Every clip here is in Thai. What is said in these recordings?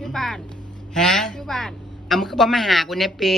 อยู่บ้านฮะอยู่บ้านเอามึงก็บ่มาหากูเนี่ยเป้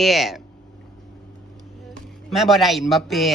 มาบ่ได้อินบ่เป้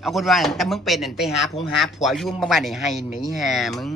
เอาคนว่าแต่มึงเป็นนั่นไปหาพงหาผัวอยุ่งบ้านนี่ให้ไหมหามึง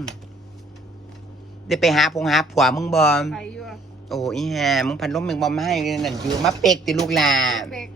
ได้ไปหาพงหาผัวมึงบ่ไปอยู่โอ้อีห่ามึงพันลมมึงบอมาให้นั่นอยู่มาเป็กติลูกหลาเด็ก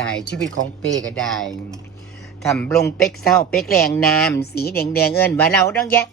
ตายชีวิตของเปกก็ได้ทำลงเป็กเศร้าเป็กแรงน้ำสีแดงแดงๆเอิ้นว่าเราต้องแยก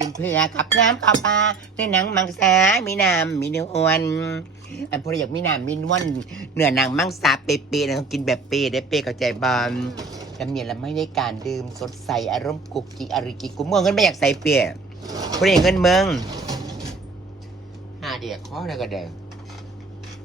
เป็นเพื่อขับน้ำขับปลาในหนังมังสามีน้ำมีเนื้ออ้วนอันพออยากมีน้ำมีนวลเนื้อหนังมังสาเปเปๆนะต้องกินแบบเปได้เปเข้าใจบอลจำเนียนแล้วไม่ได้การดื่มสดใสอารมณ์กุกกิอาริกิกูเมืองเงินไม่อยากใส่เปียผู้ใดเงินเมืองหาเดียกข้อแล้วก็เด้อ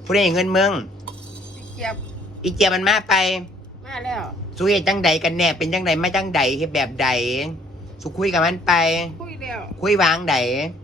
ผู้ใดเงินเมืองเจ็บอีเจียมันมาไปมาแล้วสุเฮ็ดจังใดกันแน่เป็นจังใดมาจังใดเฮ็ดแบบใดสุคุยกับมันไปคุย แล้วคุยวางใด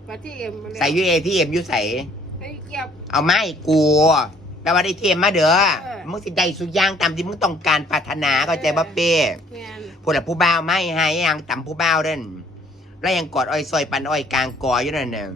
มาที่เอ็มมาแล้วใส่ยูเอที่เอ็มยูใส่ไอ้เจ็บเอาไม้กูแปลว่าได้เทมมาเด้อเออ มึงสิได้สุอยางตามที่มึงต้องการปรารถนาเข้าใจบ่เป้แม่นผู้ละผู้บ่าวไม่ให้ยังต่ำผู้บ่าวเด่นแล้วยังกอดอ้อยซอยปันอ้อยกลางกออยู่นั่นน่ะ